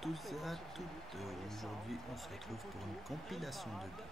tous et à toutes. Aujourd'hui, on se retrouve pour une compilation de buts.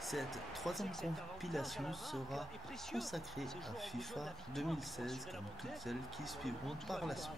Cette troisième compilation sera consacrée à FIFA 2016 comme toutes celles qui suivront par la suite.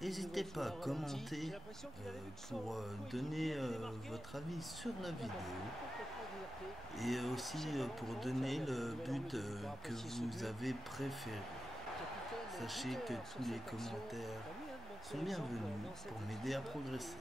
N'hésitez pas à commenter euh, pour euh, donner euh, votre avis sur la vidéo et aussi pour donner le but que vous avez préféré. Sachez que tous les commentaires sont bienvenus pour m'aider à progresser.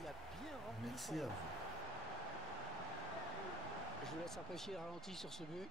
Merci à vous. Je vous laisse apprécier le ralenti sur ce but.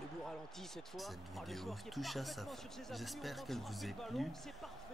Le but ralenti cette fois. Cette le vidéo est touche à sa fin. J'espère qu'elle vous ballon, plu.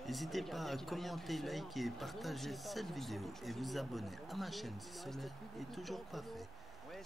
N'hésitez pas à commenter, liker et partager cette vidéo et vous abonner bon. à ma chaîne si cela est toujours pas fait.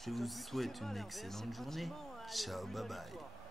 Je vous souhaite une hein, excellente journée. allez, Ciao, bye bye.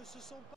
Ne se sont pas